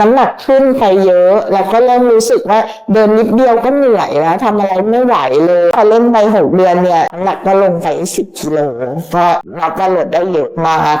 น้ำหนักขึ้นไปเยอะแล้วก็เริ่มรู้สึกว่าเดินนิดเดียวก็เหนื่อยแล้วทำอะไรไม่ไหวเลย พอเล่นไปหกเดือนเนี่ยน้ำหนักก็ลงไปสิบกิโลก็นับว่าลดได้เยอะมาก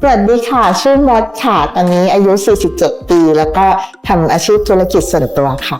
สวัสดีค่ะ ชื่อมดค่ะ ตอนนี้อายุ 47 ปี แล้วก็ทำอาชีพธุรกิจส่วนตัวค่ะ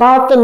ก็เป็น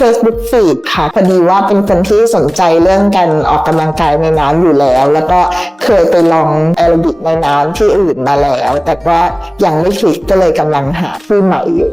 Facebook Feed ค่ะ พอดีว่าเป็นคนที่สนใจเรื่องการออกกำลังกายในน้ำอยู่แล้ว แล้วก็เคยไปลองแอโรบิกในน้ำที่อื่นมาแล้ว แต่ว่ายังไม่คลิกก็เลยกำลังหาที่ใหม่อยู่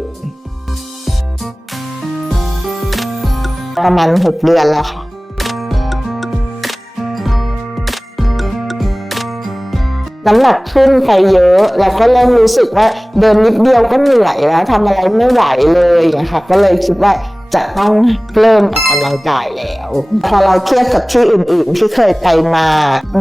ประมาณ 6 เดือนแล้วค่ะ น้ำหนักขึ้นไปเยอะ แล้วก็เริ่มรู้สึกว่าเดินนิดเดียวก็เหนื่อยแล้วทำอะไรไม่ไหวเลยนะคะก็เลยคิดว่า จะต้องเริ่มออกกำลังกายแล้ว พอเราเทียบกับที่อื่น ๆ ที่เคยไปมา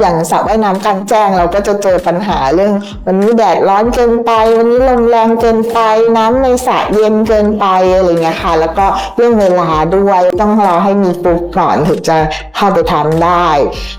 อย่างสระว่ายน้ำกลางแจ้งเราก็จะเจอปัญหาเรื่อง วันนี้แดดร้อนเกินไป วันนี้ลมแรงเกินไป น้ำในสระเย็นเกินไปอะไรเงี้ยค่ะ แล้วก็เรื่องเวลาด้วยต้องรอให้มีปุ๊บก่อนถึงจะเข้าไปทำได้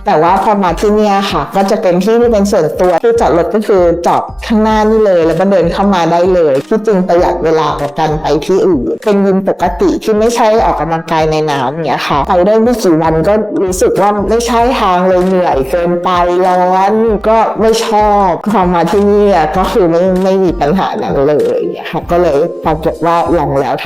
แต่ว่าพอมาที่เนี่ยค่ะ ก็จะเป็นที่ที่เป็นส่วนตัวที่จอดรถก็คือจอดข้างหน้านี่เลย แล้วก็เดินเข้ามาได้เลย ที่จริงประหยัดเวลากว่ากันไปที่อื่น เป็นยิมปกติที่ไม่ใช่ออกกำลังกายในน้ำเนี่ยค่ะไปได้ไม่กี่วันก็รู้สึกว่าไม่ใช่ทางเลยเหนื่อยเกินไปร้อนก็ไม่ชอบพอมาที่นี่อะก็คือไม่ไม่มีปัญหานั้นเลยค่ะก็เลยปรากฏว่าลองแล้วท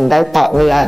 ำได้ต่อเนื่อง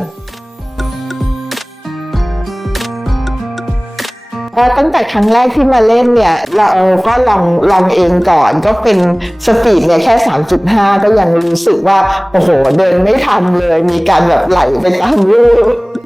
ก็ตั้งแต่ครั้งแรกที่มาเล่นเนี่ย เราก็ลองลองเองก่อนก็เป็นสปีดเนี่ยแค่ 3.5 ก็ยังรู้สึกว่า โอ้โห เดินไม่ทันเลย มีการแบบไหลไปตามรู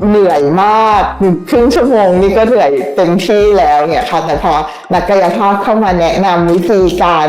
เหนื่อยมากครึ่งชั่วโมงนี่ก็เหนื่อยเต็มที่แล้วเนี่ยค่ะแต่พอนักกายภาพเข้ามาแนะนำวิธีการ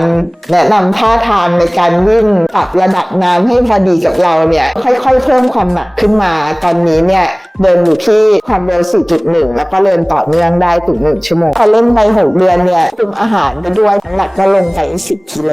แนะนำท่าทางในการวิ่งปรับระดับน้ำให้พอดีกับเราเนี่ยค่อยๆ เพิ่มความหนักขึ้นมาตอนนี้เนี่ยเดินอยู่ที่ความเร็ว 4.1 แล้วก็เดินต่อเนื่องได้ถึง 1 ชั่วโมงพอเล่นไป 6 เดือนเนี่ยคุมอาหารไปด้วยน้ำหนักก็ลงไป 10 กิโล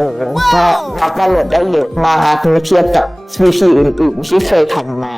ก็นับว่าลดได้เยอะมากเมื่อเทียบกับวิธีอื่นๆที่เคยทำมา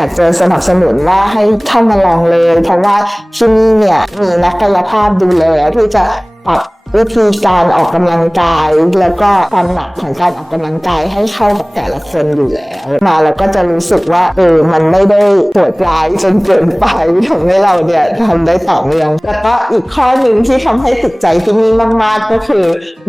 อยากจะสนับสนุนว่าให้เข้ามาลองเลย เพราะว่าที่นี่เนี่ยมีนักกายภาพดูแลที่จะปรับวิธีการออกกำลังกาย แล้วก็ความหนักของการออกกำลังกายให้เข้ากับแต่ละคนอยู่แล้ว มาแล้วก็จะรู้สึกว่าเออมันไม่ได้ปวดร้ายจนเกินไปทำให้เราเนี่ยทำได้ต่อเนื่องแล้วก็อีกข้อหนึ่งที่ทำให้ติดใจที่นี่มาก ๆ ก็คือ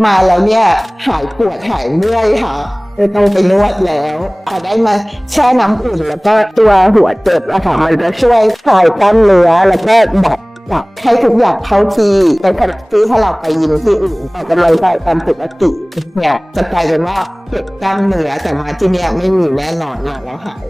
มาแล้วเนี่ยหายปวดหายเมื่อยค่ะ ไม่ต้องไปนวดแล้วพอได้มาแช่น้ำอุ่นแล้วก็ตัวหัวเจ็บอะค่ะมันจะช่วยคลายกล้ามเนื้อแล้วก็ดับดับให้ทุกอย่างเข้าที่ในขณะที่ถ้าเราไปยิมที่อื่นออกกำลังกายตามปกติเนี่ยจะกลายเป็นว่าเจ็บกล้ามเนื้อแต่มาที่เนี่ยไม่มีแน่นอนอะแล้วหาย